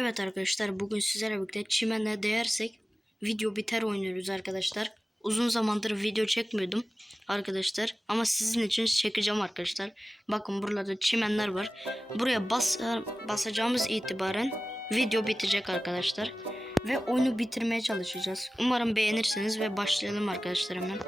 Evet arkadaşlar bugün sizlerle birlikte çimenle değersek video biter oynuyoruz arkadaşlar. Uzun zamandır video çekmiyordum arkadaşlar ama sizin için çekeceğim arkadaşlar. Bakın buralarda çimenler var. Buraya bas basacağımız itibaren video bitecek arkadaşlar. Ve oyunu bitirmeye çalışacağız. Umarım beğenirsiniz ve başlayalım arkadaşlar hemen.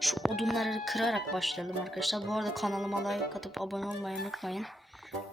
Şu odunları kırarak başlayalım arkadaşlar. Bu arada kanalıma like atıp abone olmayı unutmayın.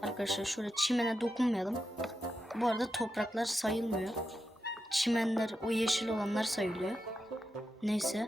Arkadaşlar şöyle çimene dokunmayalım. Bu arada topraklar sayılmıyor. Çimenler o yeşil olanlar sayılıyor. Neyse.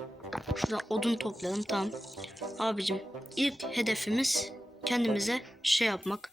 Şuradan odun toplayalım tamam. Abicim ilk hedefimiz kendimize şey yapmak.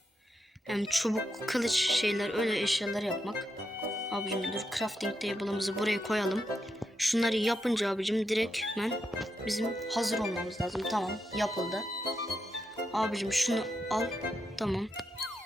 Hem çubuk, kılıç şeyler öyle eşyalar yapmak. Abicim dur crafting table'ımızı buraya koyalım. Şunları yapınca abicim direktmen bizim hazır olmamız lazım. Tamam yapıldı. Abicim şunu al. Tamam.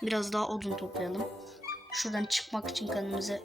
Biraz daha odun toplayalım. Şuradan çıkmak için kendimize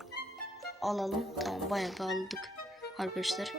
alalım. Tamam bayağı da aldık arkadaşlar.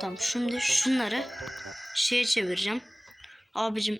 Tamam şimdi şunları şeye çevireceğim. Abicim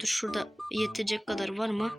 dur şurada yetecek kadar var mı?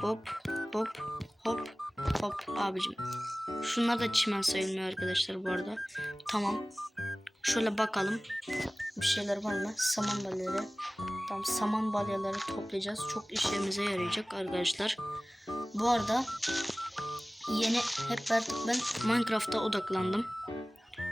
Hop hop hop hop abicim. Şunlar da çimen sayılmıyor arkadaşlar bu arada. Tamam. Şöyle bakalım. Bir şeyler var mı? Saman balyaları. Tamam saman balyaları toplayacağız. Çok işlerimize yarayacak arkadaşlar. Bu arada yeni hep artık ben Minecraft'a odaklandım.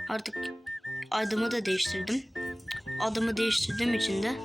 Artık adımı da değiştirdim. Adımı değiştirdiğim için de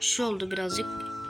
şu oldu birazcık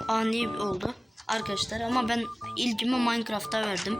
ani oldu arkadaşlar ama ben ilgimi Minecraft'a verdim.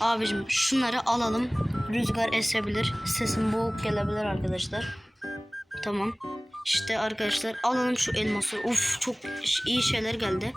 Abicim şunları alalım. Rüzgar esebilir. Sesim boğuk gelebilir arkadaşlar. Tamam. İşte arkadaşlar alalım şu elması. Uf çok iyi şeyler geldi.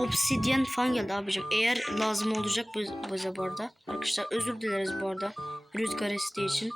Obsidyen falan geldi abicim. Eğer lazım olacak biz- bize bu arada. Arkadaşlar özür dileriz bu arada. Rüzgar estiği için.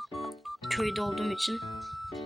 Köyde olduğum için.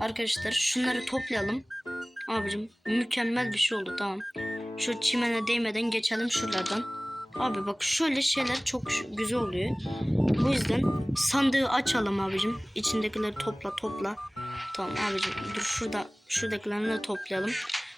Arkadaşlar şunları toplayalım. Abicim mükemmel bir şey oldu tamam. Şu çimene değmeden geçelim şuralardan. Abi bak şöyle şeyler çok güzel oluyor. Bu yüzden sandığı açalım abicim. İçindekileri topla topla. Tamam abicim dur şurada şuradakilerini de toplayalım.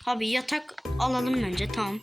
Abi yatak alalım bence tamam.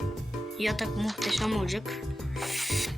Yatak muhteşem olacak.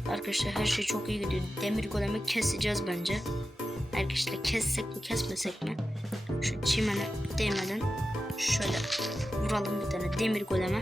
Arkadaşlar her şey çok iyi gidiyor. Demir golemi keseceğiz bence. Arkadaşlar kessek mi kesmesek mi? Şu çimene değmeden şöyle vuralım bir tane demir goleme.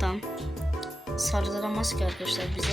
Tamam. Sardıramaz ki arkadaşlar bize.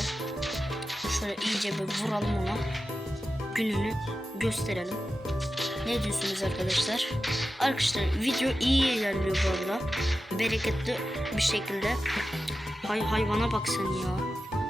Şöyle iyice bir vuralım ona. Gününü gösterelim. Ne diyorsunuz arkadaşlar? Arkadaşlar video iyi ilerliyor bu arada. Bereketli bir şekilde. Hay hayvana bak sen ya.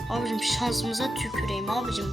Abicim şansımıza tüküreyim abicim.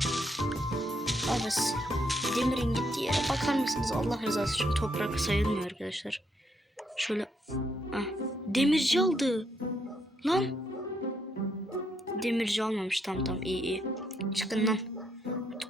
Abi s- demirin gittiği yere bakar mısınız? Allah rızası için toprak sayılmıyor arkadaşlar. Şöyle ah, demirci aldı. Lan. Demirci almamış tam tam iyi iyi. Çıkın lan.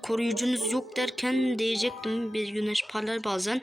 Koruyucunuz yok derken diyecektim bir güneş parlar bazen.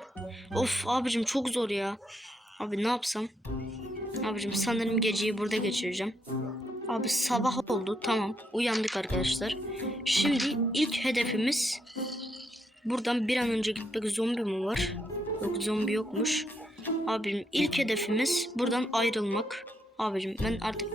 Of abicim çok zor ya. Abi ne yapsam? Abicim sanırım geceyi burada geçireceğim. Abi sabah oldu tamam uyandık arkadaşlar. Şimdi ilk hedefimiz buradan bir an önce gitmek zombi mi var? Yok zombi yokmuş. Abicim ilk hedefimiz buradan ayrılmak. Abicim ben artık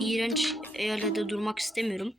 iğrenç yerlerde durmak istemiyorum.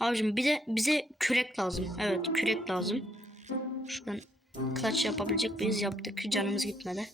Abicim bir de bize kürek lazım. Evet kürek lazım. Şuradan clutch yapabilecek miyiz? Yaptık. Canımız gitmedi.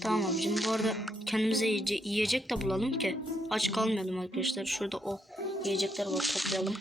Tamam abicim. Bu arada kendimize yiyece- yiyecek de bulalım ki aç kalmayalım arkadaşlar. Şurada o yiyecekler var toplayalım.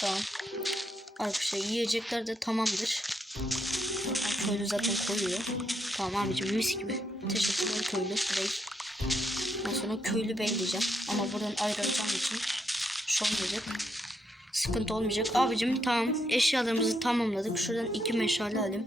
Tamam. Arkadaşlar yiyecekler de tamamdır. Köylü zaten koyuyor. Tamam abicim mis gibi. Teşekkürler köylü bey. Ondan sonra köylü bey diyeceğim. Ama buradan ayrılacağım için şu olmayacak. Sıkıntı olmayacak. Abicim tamam. Eşyalarımızı tamamladık. Şuradan iki meşale alayım.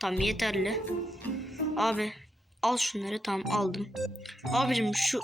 Tamam yeterli. Abi al şunları tamam aldım. Abicim şu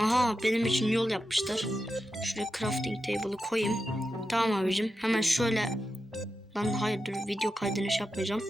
aha benim için yol yapmışlar. Şuraya crafting table'ı koyayım. Tamam abicim hemen şöyle Lan hayır dur video kaydını şey yapmayacağım.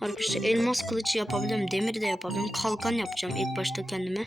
Arkadaşlar elmas kılıcı yapabilirim. Demir de yapabilirim. Kalkan yapacağım ilk başta kendime.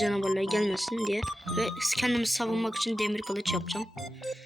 Canavarlar gelmesin diye. Ve kendimi savunmak için demir kılıç yapacağım.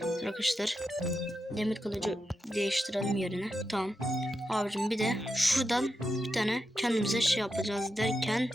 Arkadaşlar demir kılıcı değiştirelim yerine. Tamam. Abicim bir de şuradan bir tane kendimize şey yapacağız derken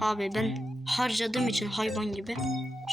Abi ben harcadığım için hayvan gibi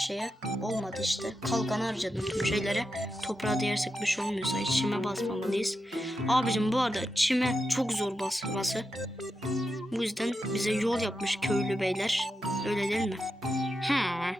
şeye olmadı işte. Kalkan harcadım tüm şeylere. Toprağa değersek bir şey olmuyorsa hiç çime basmamalıyız. Abicim bu arada çime çok zor basması. Bu yüzden bize yol yapmış köylü beyler. Öyle değil mi? He.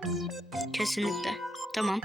Kesinlikle. Tamam.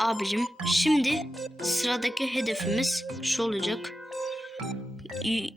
Abicim şimdi sıradaki hedefimiz şu olacak.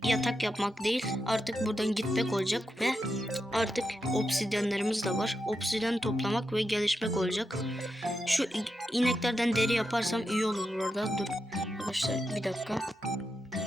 Yatak yapmak değil artık buradan gitmek olacak ve artık obsidyenlerimiz de var. Obsidyen toplamak ve gelişmek olacak. Şu ineklerden deri yaparsam iyi olur bu arada. Dur arkadaşlar bir dakika.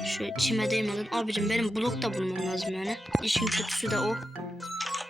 Şu çime değmeden. Abicim benim blok da bulmam lazım yani. İşin kötüsü de o.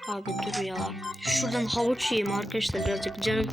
Abi dur ya. Şuradan havuç yiyeyim arkadaşlar birazcık canım.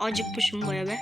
Acıkmışım baya be.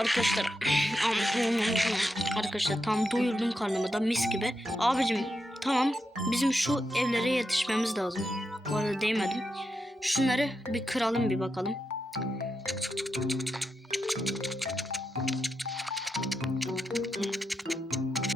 Arkadaşlar arkadaşlar tam doyurdum karnımı da mis gibi. Abicim tamam bizim şu evlere yetişmemiz lazım. Bu arada değmedim. Şunları bir kıralım bir bakalım.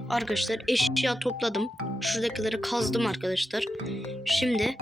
Arkadaşlar eşya topladım. Şuradakileri kazdım arkadaşlar. Şimdi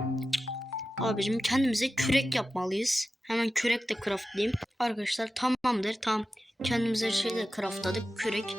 abicim kendimize kürek yapmalıyız. Hemen kürek de craftlayayım. Arkadaşlar tamamdır tamam. Kendimize şey de craftladık kürek.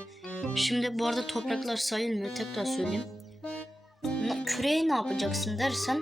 Şimdi bu arada topraklar sayılmıyor tekrar söyleyeyim. Küreği ne yapacaksın dersen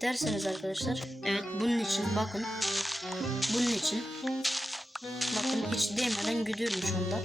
derseniz arkadaşlar. Evet bunun için bakın. Bunun için bakın hiç değmeden gidiyorum şu anda.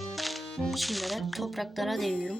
Şimdi de topraklara değiyorum.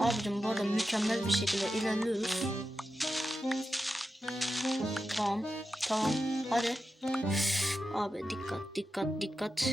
Abicim bu arada mükemmel bir şekilde ilerliyoruz. Tamam. Tamam. Hadi. Abi dikkat dikkat dikkat.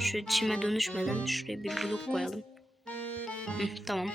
Şu çime dönüşmeden şuraya bir blok koyalım. Hı, tamam.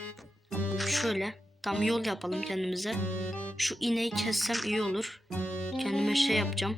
Şöyle. Tam yol yapalım kendimize. Şu ineği kessem iyi olur. Kendime şey yapacağım.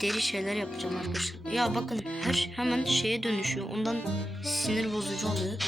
Deri şeyler yapacağım arkadaşlar. Ya bakın her hemen şeye dönüşüyor. Ondan sinir bozucu oluyor.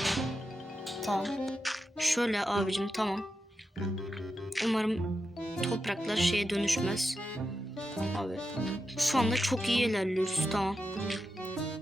Tamam. Şöyle abicim tamam. Umarım topraklar şeye dönüşmez. Abi şu anda çok iyi ilerliyoruz tamam.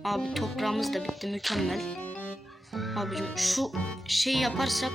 Abi toprağımız da bitti mükemmel. Abicim şu şey yaparsak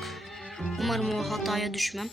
umarım o hataya düşmem.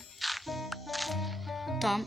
Tamam.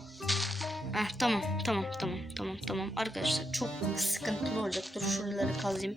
Eh, tamam tamam tamam tamam tamam arkadaşlar çok sıkıntılı olacak. Dur şuraları kazayım.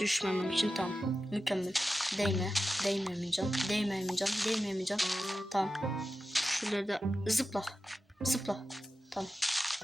Düşmemem için tamam. Mükemmel. Değme. Değmemeyeceğim. Değmemeyeceğim. Değmemeyeceğim. Tamam. Şuraları da zıpla. Zıpla. Tamam.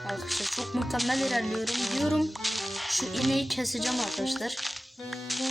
Arkadaşlar çok mükemmel ilerliyorum diyorum. Şu ineği keseceğim arkadaşlar.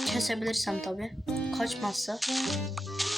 Kesebilirsem tabi. Kaçmazsa.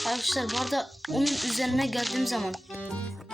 Arkadaşlar bu arada onun üzerine geldiğim zaman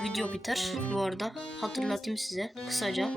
video biter. Bu arada hatırlatayım size kısaca.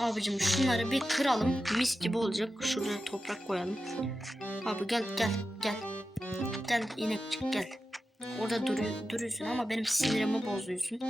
Abicim şunları bir kıralım. Mis gibi olacak. Şuraya toprak koyalım. Abi gel gel gel. Gel inekçik gel. Orada duruyor, duruyorsun ama benim sinirimi bozuyorsun.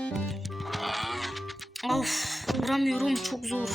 Of vuramıyorum çok zor.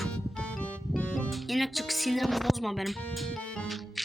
İnekçik sinirimi bozma benim.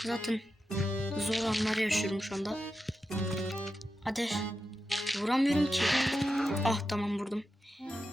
Zaten zor anlar yaşıyorum şu anda. Hadi. Vuramıyorum ki. Ah tamam vurdum.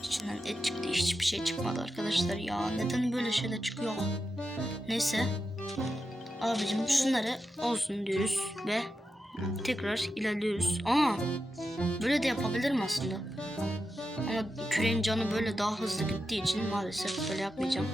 İçinden et çıktı. Hiçbir şey çıkmadı arkadaşlar ya. Neden böyle şeyler çıkıyor? Neyse. Abicim şunları olsun diyoruz ve tekrar ilerliyoruz. Aa, böyle de yapabilirim aslında. Ama küreğin canı böyle daha hızlı gittiği için maalesef böyle yapmayacağım.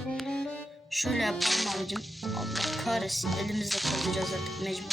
Şöyle yapalım abicim. Allah kahretsin elimizde kalacağız artık mecbur.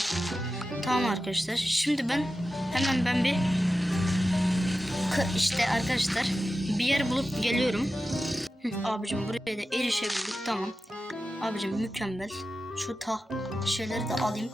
Tamam arkadaşlar. Şimdi ben hemen ben bir işte arkadaşlar bir yer bulup geliyorum. Abicim buraya da erişebildik tamam. Abicim mükemmel. Şu ta şeyleri de alayım.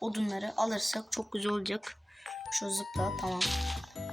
Odunları alırsak çok güzel olacak. Şu zıpla tamam.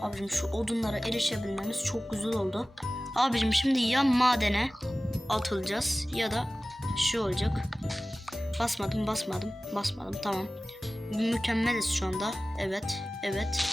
Abicim şu odunlara erişebilmemiz çok güzel oldu. Abicim şimdi ya madene atılacağız ya da şey olacak. Basmadım basmadım basmadım tamam. Mükemmeliz şu anda. Evet evet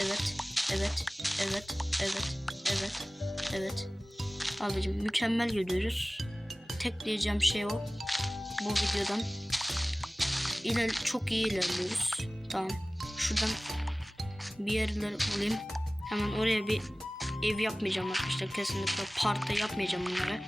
evet evet evet evet evet evet. Abicim mükemmel gidiyoruz. Tek diyeceğim şey o. Bu videodan. İler çok iyi ilerliyoruz. Tamam. Şuradan bir yerler bulayım. Hemen oraya bir ev yapmayacağım arkadaşlar. Kesinlikle parkta yapmayacağım bunları.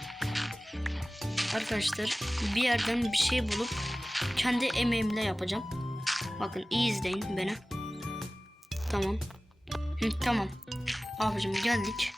Arkadaşlar bir yerden bir şey bulup kendi emeğimle yapacağım. Bakın iyi izleyin beni. tamam. Hı, tamam. Abicim geldik.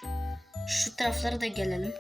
Şu taraflara da gelelim.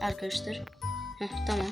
Arkadaşlar. Hı, tamam.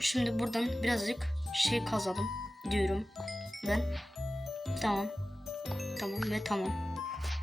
Şimdi buradan birazcık şey kazalım diyorum ben. Tamam. Tamam ve tamam.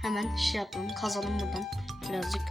Hemen şey yapalım. Kazalım buradan birazcık.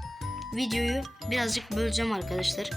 Videoyu birazcık böleceğim arkadaşlar.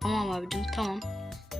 Tamam abicim tamam.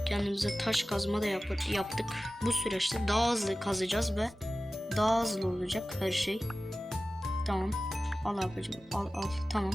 Kendimize taş kazma da yap- yaptık. Bu süreçte daha hızlı kazacağız ve daha hızlı olacak her şey. Tamam. Al abicim al al tamam.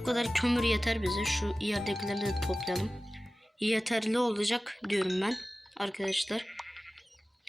Bu kadar kömür yeter bize. Şu yerdekileri de toplayalım. Yeterli olacak diyorum ben arkadaşlar.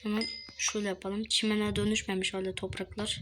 Hemen şöyle yapalım. Çimene dönüşmemiş halde topraklar.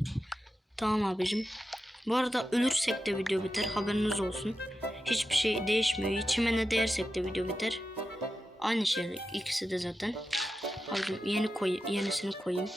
Tamam abicim. Bu arada ölürsek de video biter. Haberiniz olsun. Hiçbir şey değişmiyor. Çimene değersek de video biter. Aynı şey ikisi de zaten. Abicim yeni koy yenisini koyayım.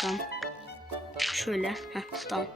Tamam. Şöyle. Heh, tamam.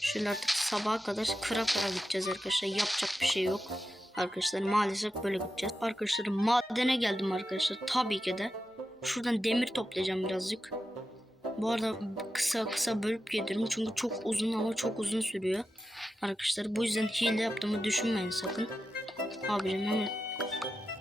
Şöyle artık sabaha kadar kıra kıra gideceğiz arkadaşlar. Yapacak bir şey yok. Arkadaşlar maalesef böyle gideceğiz. Arkadaşlar madene geldim arkadaşlar. Tabii ki de. Şuradan demir toplayacağım birazcık. Bu arada kısa kısa bölüp gidiyorum çünkü çok uzun ama çok uzun sürüyor. Arkadaşlar bu yüzden hile yaptığımı düşünmeyin sakın. Abicim hemen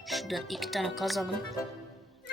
şuradan iki tane kazalım.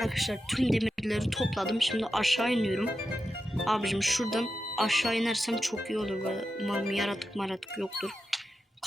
Arkadaşlar tüm demirleri topladım. Şimdi aşağı iniyorum. Abicim şuradan aşağı inersem çok iyi olur. Umarım yaratık maratık yoktur.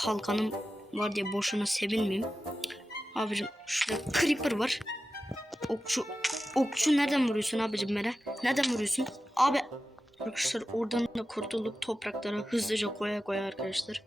Kalkanım var diye boşuna sevinmeyeyim. Abicim şurada creeper var. Okçu okçu nereden vuruyorsun abicim bana? Nereden vuruyorsun? Abi arkadaşlar oradan da kurtulduk topraklara hızlıca koya koya arkadaşlar.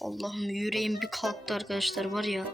Allah'ım yüreğim bir kalktı arkadaşlar var ya.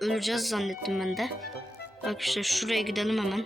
Öleceğiz zannettim ben de. Arkadaşlar şuraya gidelim hemen.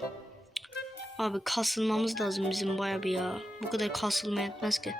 Abi kasılmamız lazım bizim baya bir ya. Bu kadar kasılma yetmez ki.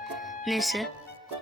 Neyse.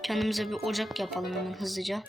Kendimize bir ocak yapalım hemen hızlıca.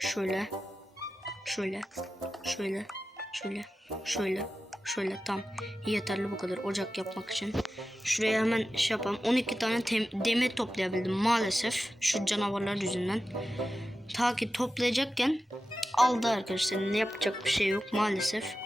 Şöyle. Şöyle. Şöyle. Şöyle. Şöyle. Şöyle tam yeterli bu kadar ocak yapmak için. Şuraya hemen şey yapalım. 12 tane demir toplayabildim maalesef. Şu canavarlar yüzünden. Ta ki toplayacakken aldı arkadaşlar. Ne yapacak bir şey yok maalesef.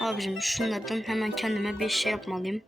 Abicim şunlardan hemen kendime bir şey yapmalıyım.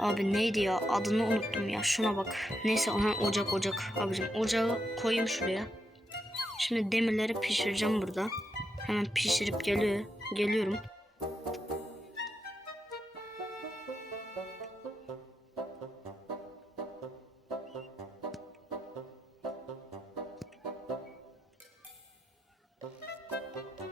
Abi neydi ya adını unuttum ya şuna bak. Neyse aha, ocak ocak abicim ocağı koyayım şuraya. Şimdi demirleri pişireceğim burada. Hemen pişirip geliyor. Geliyorum.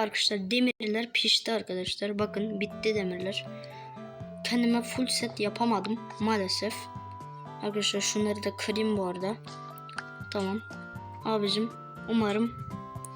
Arkadaşlar demirler pişti arkadaşlar. Bakın bitti demirler. Kendime full set yapamadım maalesef. Arkadaşlar şunları da kırayım bu arada. Tamam. Abicim umarım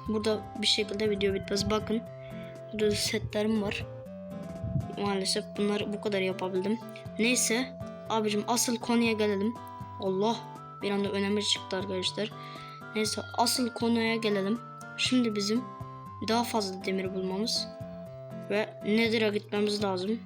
burada bir şekilde video bitmez. Bakın burada da setlerim var. Maalesef bunları bu kadar yapabildim. Neyse abicim asıl konuya gelelim. Allah bir anda önemli çıktı arkadaşlar. Neyse asıl konuya gelelim. Şimdi bizim daha fazla demir bulmamız ve Nether'a gitmemiz lazım.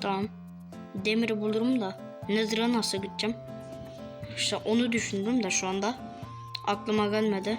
Tamam. Demiri bulurum da Nether'a nasıl gideceğim? İşte onu düşündüm de şu anda aklıma gelmedi.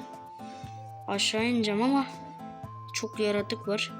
Aşağı ineceğim ama çok yaratık var.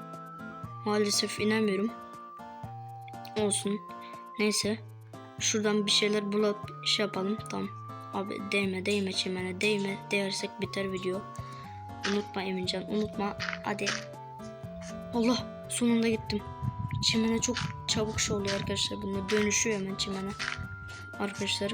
Maalesef inemiyorum. Olsun. Neyse. Şuradan bir şeyler bulup şey yapalım. Tamam. Abi değme değme çimene değme. Değersek biter video. Unutma Emincan unutma. Hadi. Allah sonunda gittim. Çimene çok çabuk şey oluyor arkadaşlar. Bunlar dönüşüyor hemen çimene. Arkadaşlar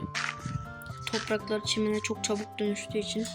topraklar çimene çok çabuk dönüştüğü için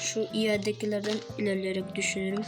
şu yerdekilerden ilerleyerek düşünüyorum.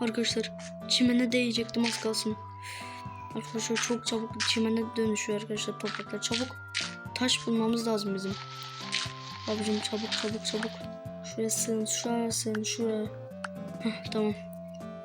Arkadaşlar çimene değecektim az kalsın. Arkadaşlar çok çabuk çimene dönüşüyor arkadaşlar topraklar. Çabuk taş bulmamız lazım bizim. Abicim çabuk çabuk çabuk. Şuraya sığın, şuraya tamam.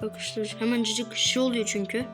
Arkadaşlar hemencik şey oluyor çünkü.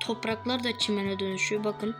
Topraklar da çimene dönüşüyor. Bakın.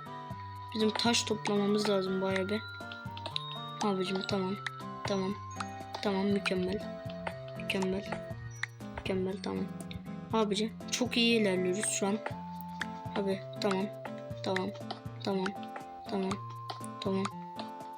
Bizim taş toplamamız lazım bayağı bir. Abicim tamam. Tamam. Tamam mükemmel. Mükemmel. Mükemmel tamam. Abici çok iyi ilerliyoruz şu an. Abi tamam. Tamam. Tamam. Tamam. Tamam.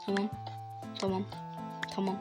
Tamam. Tamam. Tamam.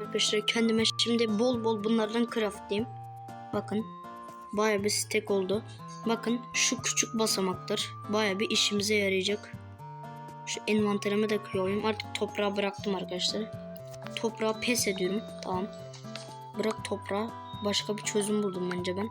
Arkadaşlar kendime şimdi bol bol bunlardan craftlayayım. Bakın. Baya bir stek oldu. Bakın şu küçük basamaktır. Baya bir işimize yarayacak. Şu envanterime de koyayım. Artık toprağı bıraktım arkadaşlar. Toprağı pes ediyorum. Tamam. Bırak toprağı. Başka bir çözüm buldum bence ben.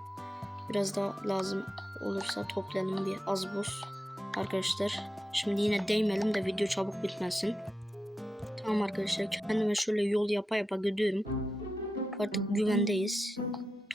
Biraz daha lazım olursa toplayalım bir az buz. Arkadaşlar. Şimdi yine değmeyelim de video çabuk bitmesin. Tamam arkadaşlar kendime şöyle yol yapa yapa gidiyorum. Artık güvendeyiz.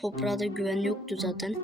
Toprağa da güven yoktu zaten.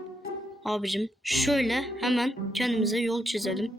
Abicim şöyle hemen kendimize yol çizelim.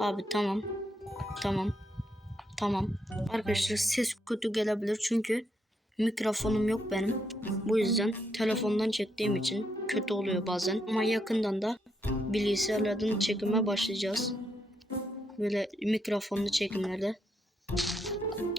Abi tamam. Tamam. Tamam. Arkadaşlar ses kötü gelebilir çünkü mikrofonum yok benim. Bu yüzden telefondan çektiğim için kötü oluyor bazen. Ama yakından da bilgisayarlardan çekime başlayacağız. Böyle mikrofonlu çekimlerde.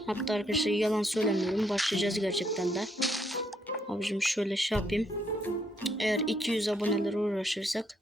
Hatta arkadaşlar yalan söylemiyorum. Başlayacağız gerçekten de. Abicim şöyle şey yapayım. Eğer 200 abonelere uğraşırsak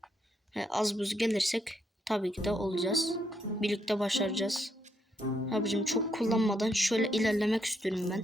az buz gelirsek tabii ki de olacağız. Birlikte başaracağız. Abicim çok kullanmadan şöyle ilerlemek istiyorum ben.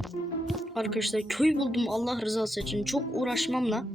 Arkadaşlar köy buldum Allah rızası için. Çok uğraşmamla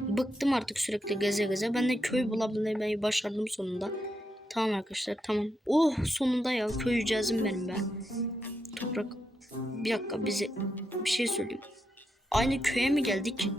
bıktım artık sürekli geze geze. Ben de köy bulabilmeyi başardım sonunda. Tamam arkadaşlar tamam. Oh sonunda ya köy cazım benim be. Toprak bir dakika bize bir şey söyleyeyim. Aynı köye mi geldik?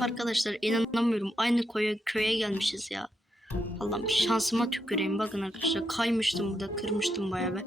Arkadaşlar inanamıyorum. Aynı köye, köye gelmişiz ya. Allah'ım şansıma tüküreyim. Bakın arkadaşlar kaymıştım burada kırmıştım bayağı be.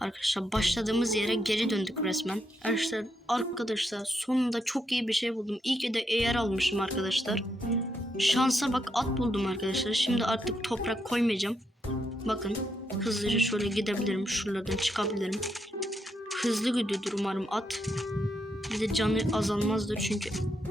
Arkadaşlar başladığımız yere geri döndük resmen. Arkadaşlar, arkadaşlar sonunda çok iyi bir şey buldum. İyi ki de eğer almışım arkadaşlar. Şansa bak at buldum arkadaşlar. Şimdi artık toprak koymayacağım. Bakın hızlıca şöyle gidebilirim. Şuralardan çıkabilirim. Hızlı gidiyordur umarım at. Bir de canı azalmazdır çünkü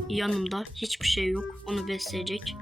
yanımda hiçbir şey yok. Onu besleyecek.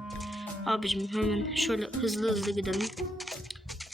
Abicim hemen şöyle hızlı hızlı gidelim.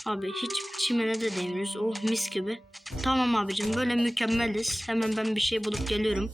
Abi hiç çimene de değmiyoruz. Oh mis gibi. Tamam abicim böyle mükemmeliz. Hemen ben bir şey bulup geliyorum.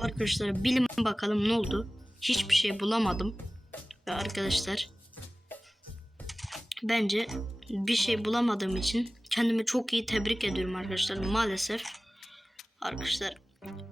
Arkadaşlar bilin bakalım ne oldu. Hiçbir şey bulamadım. Ve arkadaşlar bence bir şey bulamadığım için kendimi çok iyi tebrik ediyorum arkadaşlar. Maalesef arkadaşlar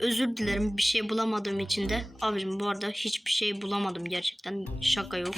özür dilerim bir şey bulamadığım için de. Abicim bu arada hiçbir şey bulamadım gerçekten. Şaka yok.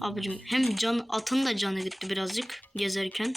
Abicim hem can atın da canı gitti birazcık gezerken.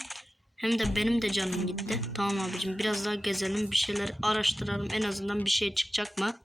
Hem de benim de canım gitti. Tamam abicim biraz daha gezelim bir şeyler araştıralım en azından bir şey çıkacak mı?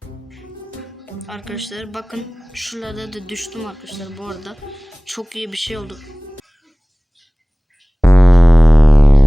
Arkadaşlar bakın şuralarda da düştüm arkadaşlar bu arada. Çok iyi bir şey oldu.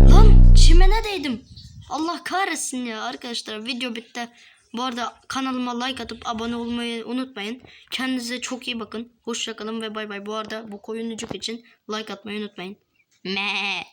Lan çimene değdim. Allah kahretsin ya arkadaşlar video bitti. Bu arada kanalıma like atıp abone olmayı unutmayın. Kendinize çok iyi bakın. Hoşçakalın ve bay bay. Bu arada bu koyunucuk için like atmayı unutmayın. Me.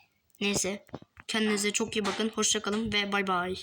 Neyse. Kendinize çok iyi bakın. Hoşçakalın ve bay bay.